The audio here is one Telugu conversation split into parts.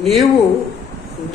నీవు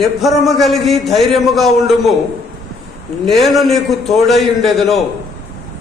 నిబ్బరము కలిగి ధైర్యముగా ఉండుము. నేను నీకు తోడై ఉండేదను.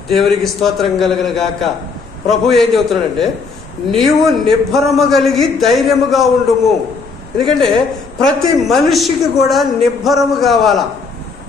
దేవునికి స్తోత్రం కలిగిన గాక. ప్రభు ఏం చెబుతున్నాడంటే నీవు నిబ్బరము కలిగి ధైర్యముగా ఉండుము. ఎందుకంటే ప్రతి మనిషికి కూడా నిబ్బరము కావాలా.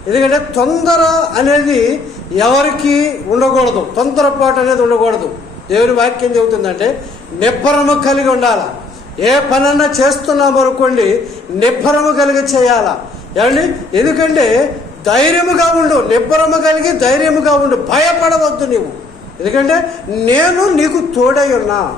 ఎందుకంటే తొందర అనేది ఎవరికి ఉండకూడదు. తొందరపాటు అనేది ఉండకూడదు. దేవుని వాక్యం చెబుతుందంటే నిబ్బరము కలిగి ఉండాలా. ఏ పనన్నా చేస్తున్నాం అనుకోండి నిబ్బరము కలిగి చేయాలా? ఏమండి? ఎందుకంటే ధైర్యముగా ఉండు నిబ్బరము కలిగి ధైర్యముగా ఉండు భయపడవద్దు నీవు. ఎందుకంటే నేను నీకు తోడై ఉన్నా.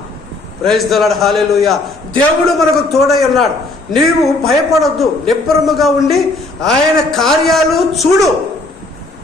ప్రైజ్ దలాడు హాలేలుయ దేవుడు మనకు తోడై ఉన్నాడు. నీవు భయపడొద్దు నిబ్బరముగా ఉండి ఆయన కార్యాలు చూడు.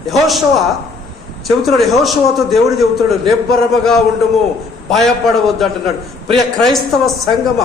యహోశవ చెబుతున్నాడు యహోశవతో దేవుడు చెబుతున్నాడు నిబ్బరముగా ఉండము భయపడవద్దు అంటున్నాడు. ప్రియ క్రైస్తవ సంగమ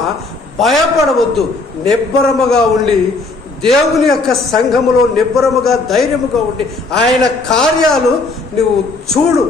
భయపడవద్దు నిబ్బరముగా ఉండి దేవుని యొక్క సంఘములో నిబ్బరముగా ధైర్యముగా ఉండి ఆయన కార్యాలు నువ్వు చూడు.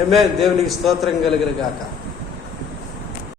ఏమే దేవునికి స్తోత్రం కలిగిన గాక.